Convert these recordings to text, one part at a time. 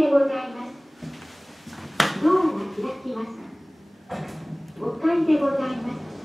でございます。ドアが開きます5階でございます。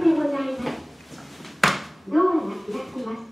でございます。ドアが開きます。